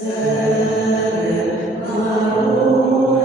серед народів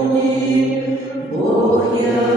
Бог явив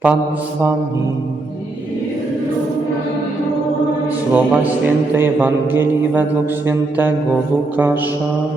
Pan z wami. Słowa Świętej Ewangelii według świętego Łukasza.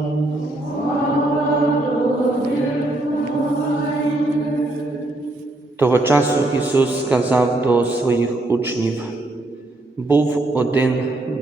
Того часу Ісус сказав до своїх учнів: був один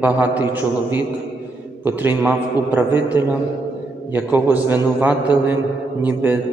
багатий чоловік, котрий мав управителя, якого звинуватили, ніби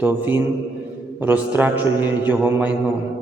то він розтрачує його майно.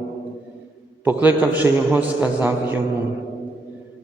Покликавши його, сказав йому,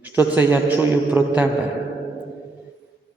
що це я чую про тебе.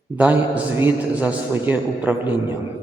Дай звіт за своє управління,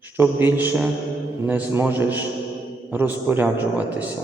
що більше не зможеш розпоряджуватися.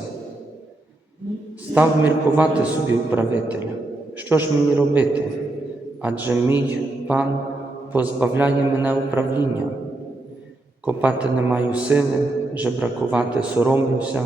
Став міркувати собі управителя, що ж мені робити? Адже мій пан позбавляє мене управління. Копати не маю сили, жебракувати соромлюся.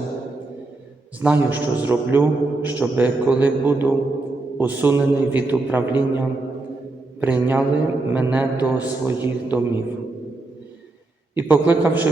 Знаю, що зроблю, щоби, коли буду усунений від управління, прийняли мене до своїх домів. І, покликавши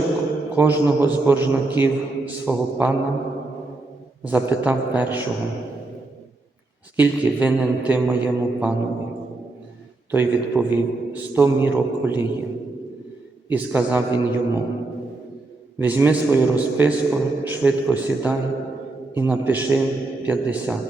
кожного з боржників свого пана, запитав першого, скільки винен ти моєму панові? Той відповів сто мірок олії. І сказав він йому: Візьми свою розписку, швидко сідай і напиши п'ятдесят.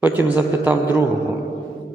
Потім запитав другого,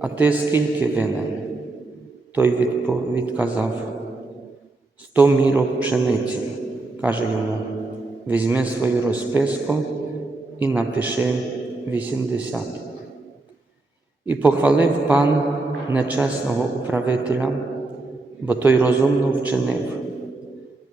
а ти скільки винен? Той відказав сто мірок пшениці. Каже йому: Візьми свою розписку і напиши вісімдесят. І похвалив пан нечесного управителя, бо той розумно вчинив,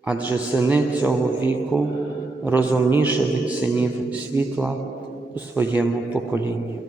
адже сини цього віку розумніше від синів світла у своєму поколінні.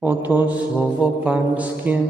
Ото слово панське.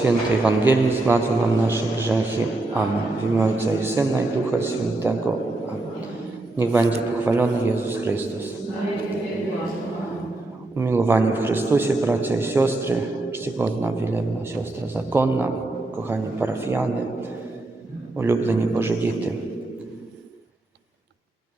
Świętej Ewangelii zgładzą nam nasze grzechy. Amen. W imię Ojca i Syna i Ducha Świętego. Amen. Niech będzie pochwalony Jezus Chrystus. Umiłowani w Chrystusie, bracia i siostry, czcigodna wielebna siostra zakonna, kochani parafiani, улюблені Божі діти.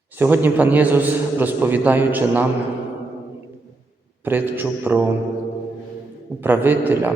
Сьогодні пан Єсус, розповідаючи нам притчу про управителя,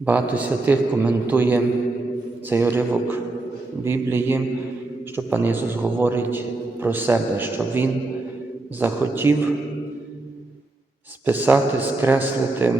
багато святих коментує цей уривок Біблії, що пан Ісус говорить про себе, що Він захотів списати, скреслити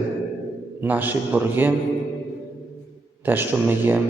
наші борги, те, що ми є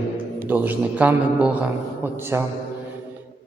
должниками Бога Отця,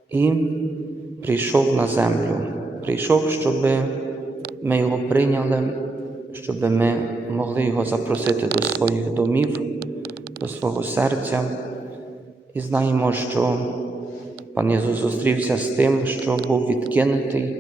і прийшов на землю. Прийшов, щоб ми його прийняли, щоб ми могли його запросити до своїх домів, до свого серця. І знаємо, що пан Ісус зустрівся з тим, що був відкинутий,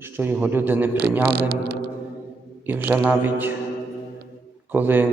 що його люди не прийняли. І вже навіть коли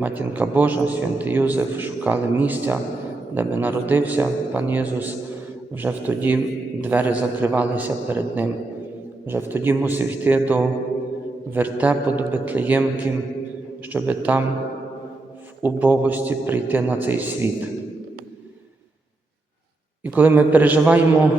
Матінка Божа, святий Юзеф шукали місця, де би народився пан Єсус, вже в тоді двері закривалися перед ним. Вже в тоді мусив йти до вертепу, до Бетлеємки, щоб там в убогості прийти на цей світ. І коли ми переживаємо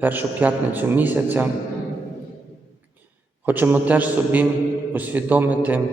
першу п'ятницю місяця, хочемо теж собі усвідомити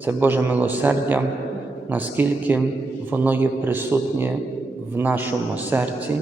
це Боже милосердя, наскільки воно є присутнє в нашому серці,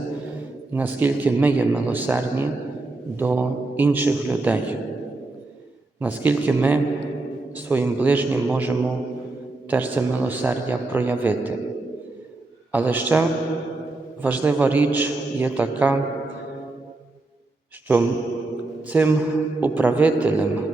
наскільки ми є милосердні до інших людей, наскільки ми своїм ближнім можемо теж це милосердя проявити. Але ще важлива річ є така, що цим управителем.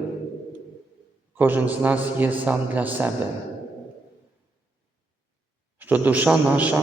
Кожен з нас є сам для себе, що душа наша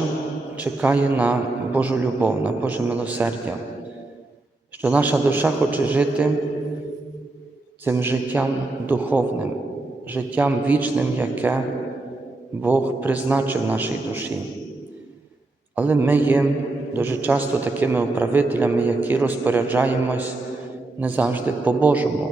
чекає на Божу любов, на Боже милосердя, що наша душа хоче жити цим життям духовним, життям вічним, яке Бог призначив нашій душі. Але ми є дуже часто такими управителями, які розпоряджаємось не завжди по-божому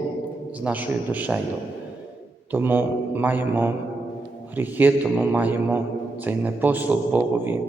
з нашою душею. Тому маємо гріхи, тому маємо цей непослух Богові,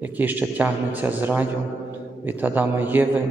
який ще тягнеться з раю від Адама Єви.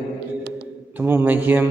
Тому ми є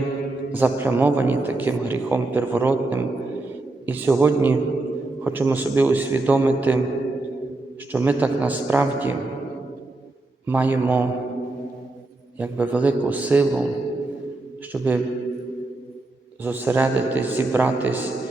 заплямовані таким гріхом первородним. І сьогодні хочемо собі усвідомити, що ми так насправді маємо якби велику силу, щоб зосередитись, зібратись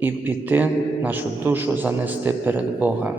і піти нашу душу занести перед Бога.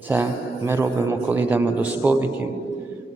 Це ми робимо, коли йдемо до сповіді,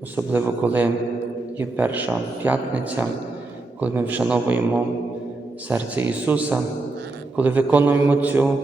особливо коли є перша п'ятниця, коли ми вшановуємо серце Ісуса, коли виконуємо цю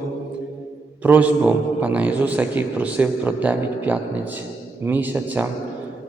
просьбу Пана Ісуса, який просив про дев'ять п'ятниць місяця,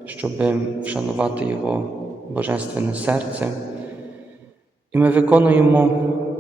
щоб вшанувати Його Божественне серце. І ми виконуємо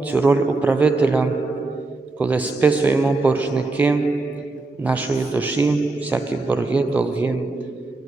цю роль управителя, коли списуємо боржники нашої душі, всякі борги, долги,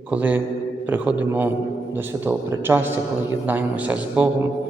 коли приходимо до святого причастя, коли єднаємося з Богом,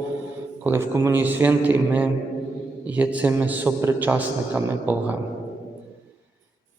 коли в комунії святій ми є цими сопричасниками Бога.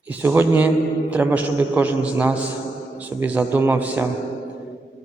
І сьогодні треба, щоб кожен з нас собі задумався,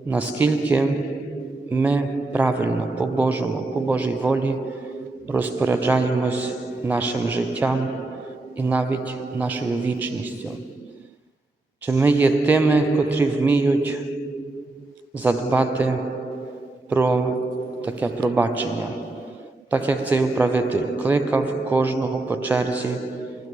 наскільки ми правильно по Божому, по Божій волі розпоряджаємось нашим життям і навіть нашою вічністю. Чи ми є тими, котрі вміють задбати про таке пробачення, так як цей управитель кликав кожного по черзі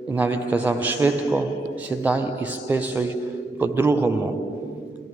і навіть казав швидко сідай і списуй по-другому,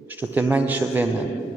що ти менше винен.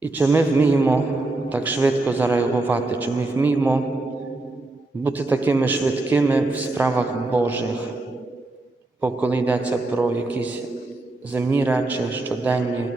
І чи ми вміємо так швидко зареагувати, чи ми вміємо бути такими швидкими в справах Божих, бо коли йдеться про якісь земні речі, щоденні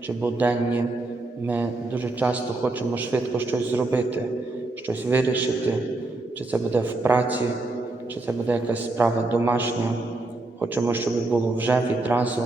чи буденні, ми дуже часто хочемо швидко щось зробити, щось вирішити, чи це буде в праці, чи це буде якась справа домашня, хочемо, щоб було вже відразу,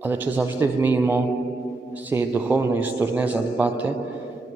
але чи завжди вміємо з цієї духовної сторони задбати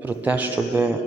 про те, щоб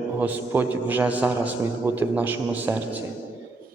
Господь вже зараз міг бути в нашому серці.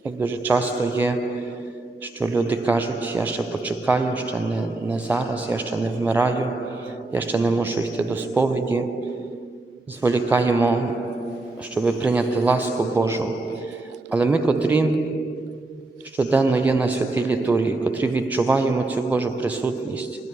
Як дуже часто є, що люди кажуть, я ще почекаю, ще не, не зараз, я ще не вмираю, я ще не мушу йти до сповіді, зволікаємо, щоб прийняти ласку Божу. Але ми, котрі щоденно є на святій літургії, котрі відчуваємо цю Божу присутність,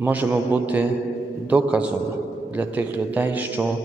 можемо бути доказом для тих людей, що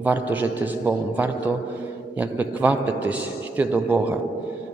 варто жити з Богом, варто якби квапитись, йти до Бога,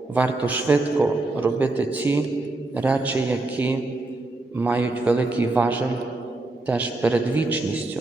варто швидко робити ці речі, які мають великий важель теж перед вічністю,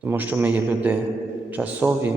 тому що ми є люди часові,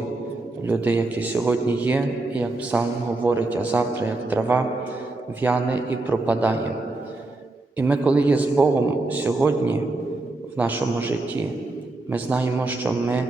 люди, які сьогодні є, і як псалм говорить, а завтра, як трава, в'яне і пропадає. І ми, коли є з Богом сьогодні в нашому житті, ми знаємо, що ми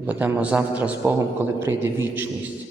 будемо завтра з Богом, коли прийде вічність.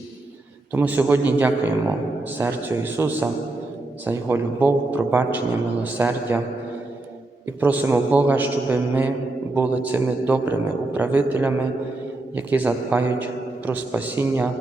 Тому сьогодні дякуємо серцю Ісуса за Його любов, пробачення, милосердя і просимо Бога, щоб ми були цими добрими управителями, які задбають про спасіння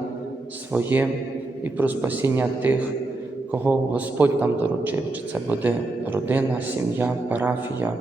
своє і про спасіння тих, кого Господь нам доручив, чи це буде родина, сім'я, парафія,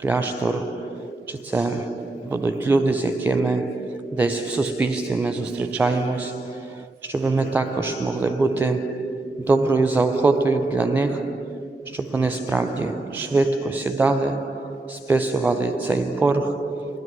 кляштор, чи це будуть люди, з якими десь в суспільстві ми зустрічаємось, щоб ми також могли бути доброю заохотою для них, щоб вони справді швидко сідали, списували цей борг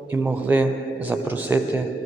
і могли запросити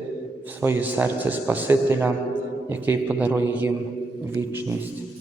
в своє серце Спасителя, який подарує їм вічність.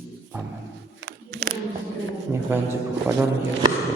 Niech będzie pochwalony Jezus